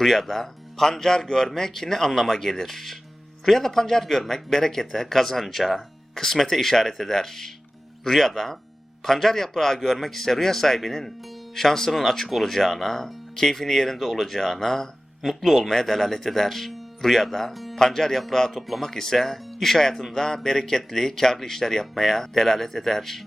Rüyada pancar görmek ne anlama gelir? Rüyada pancar görmek berekete, kazanca, kısmete işaret eder. Rüyada pancar yaprağı görmek ise rüya sahibinin şansının açık olacağına, keyfini yerinde olacağına, mutlu olmaya delalet eder. Rüyada pancar yaprağı toplamak ise iş hayatında bereketli, karlı işler yapmaya delalet eder.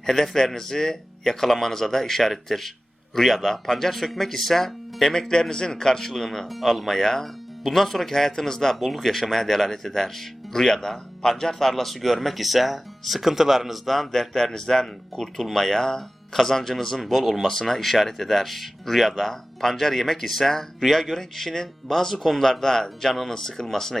Hedeflerinizi yakalamanıza da işarettir. Rüyada pancar sökmek ise emeklerinizin karşılığını almaya, bundan sonraki hayatınızda bolluk yaşamaya delalet eder. Rüyada pancar tarlası görmek ise sıkıntılarınızdan, dertlerinizden kurtulmaya, kazancınızın bol olmasına işaret eder. Rüyada pancar yemek ise rüya gören kişinin bazı konularda canının sıkılmasına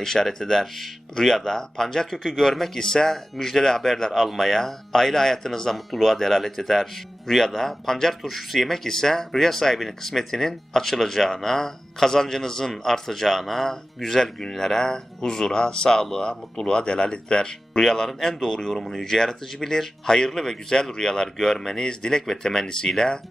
işaret eder. Rüyada pancar kökü görmek ise müjdeli haberler almaya, aile hayatınızda mutluluğa delalet eder. Rüyada pancar turşusu yemek ise rüya sahibinin kısmetinin açılacağına, kazancınızın artacağına, güzel günlere, huzura, sağlığa, mutluluğa delalet eder. Rüyaların en doğru yorumunu yüce yaratıcı bilir. Hayırlı ve güzel rüyalar görmeniz dilek ve temennisiyle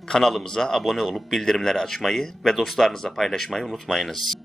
kanalımıza abone olup bildirimleri açmayı ve dostlarınızla paylaşmayı unutmayınız.